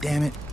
Damn it.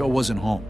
Joe wasn't home.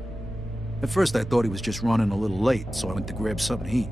At first, I thought he was just running a little late, so I went to grab something to eat.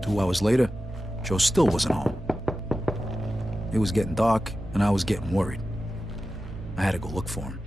Two hours later, Joe still wasn't home. It was getting dark, and I was getting worried. I had to go look for him.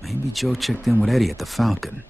Maybe Joe checked in with Eddie at the Falcon.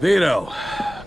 Vito,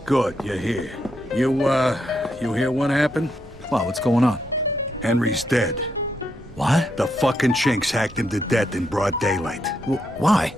good, you're here. You, uh, you hear what happened? Well, what's going on? Henry's dead. What? The fucking chinks hacked him to death in broad daylight. W- why?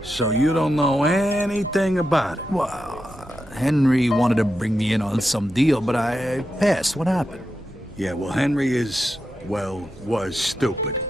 So you don't know anything about it? Well, Henry wanted to bring me in on some deal, but I passed. What happened? Yeah, well, Henry is, well, was stupid.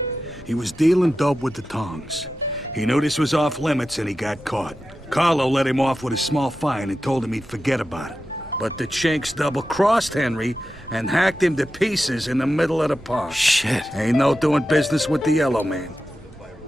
He was dealing dope with the tongs. He knew this was off limits and he got caught. Carlo let him off with a small fine and told him he'd forget about it. But the chinks double-crossed Henry and hacked him to pieces in the middle of the park. Shit. Ain't no doing business with the Yellow Man.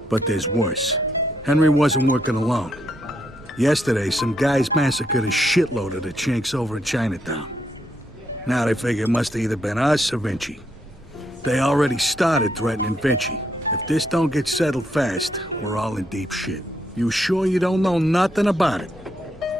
But there's worse. Henry wasn't working alone. Yesterday, some guys massacred a shitload of the chinks over in Chinatown. Now they figure it must have either been us or Vinci. They already started threatening Vinci. If this don't get settled fast, we're all in deep shit. You sure you don't know nothing about it?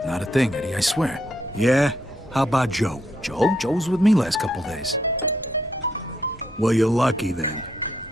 Not a thing, Eddie, I swear. Yeah? How about Joe? Joe? Joe was with me last couple days. Well, you're lucky then.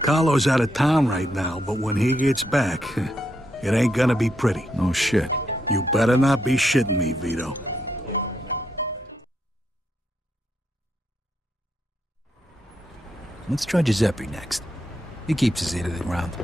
Carlo's out of town right now, but when he gets back, it ain't gonna be pretty. No shit. You better not be shitting me, Vito. Let's try Giuseppe next. He keeps his ear to the ground.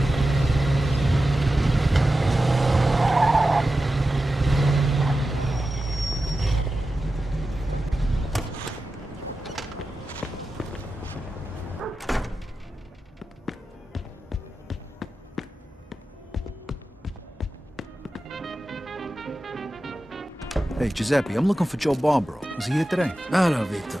Hey, Giuseppe, I'm looking for Joe Barbaro. Was he here today? Ah, Hello, Vito.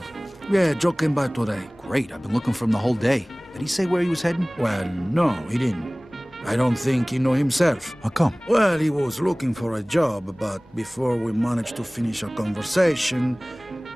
Yeah, Joe came by today. Great, I've been looking for him the whole day. Did he say where he was heading? Well, no, he didn't. I don't think he knew himself. How come? Well, he was looking for a job, but before we managed to finish our conversation,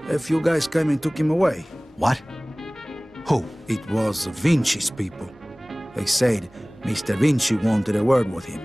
a few guys came and took him away. What? Who? It was Vinci's people. They said Mr. Vinci wanted a word with him.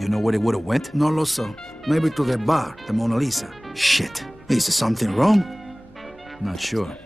You know where they would have went? No lo so. Maybe to the bar, the Mona Lisa. Shit. Is there something wrong? Not sure.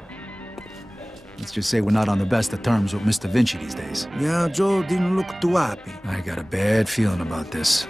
Let's just say we're not on the best of terms with Mr. Vinci these days. Yeah, Joe didn't look too happy. I got a bad feeling about this.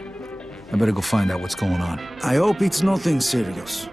I better go find out what's going on. I hope it's nothing serious.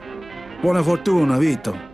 Buona fortuna, Vito.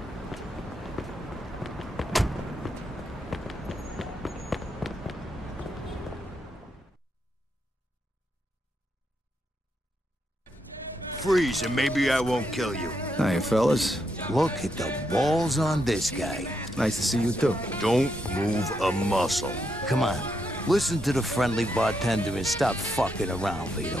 Freeze, and maybe I won't kill you. Hiya, fellas. Look at the balls on this guy. Nice to see you, too. Don't move a muscle. Come on, listen to the friendly bartender and stop fucking around, Vito.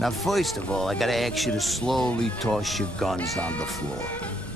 Now, first of all, I gotta ask you to slowly toss your guns on the floor.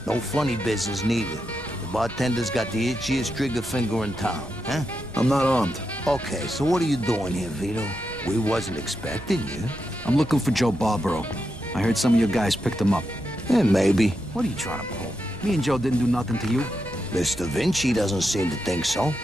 No funny business neither. The bartender's got the itchiest trigger finger in town, huh? I'm not armed. Okay, so what are you doing here, Vito? We wasn't expecting you. I'm looking for Joe Barbaro. I heard some of your guys picked them up. Yeah, maybe. What are you trying to pull? Me and Joe didn't do nothing to you. Mr. Vinci doesn't seem to think so.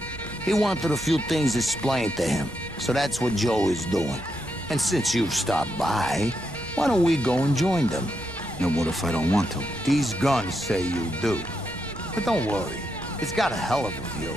He wanted a few things explained to him, so that's what Joe is doing. And since you've stopped by, why don't we go and join them? And what if I don't want to? These guns say you do. But don't worry, it's got a hell of a view.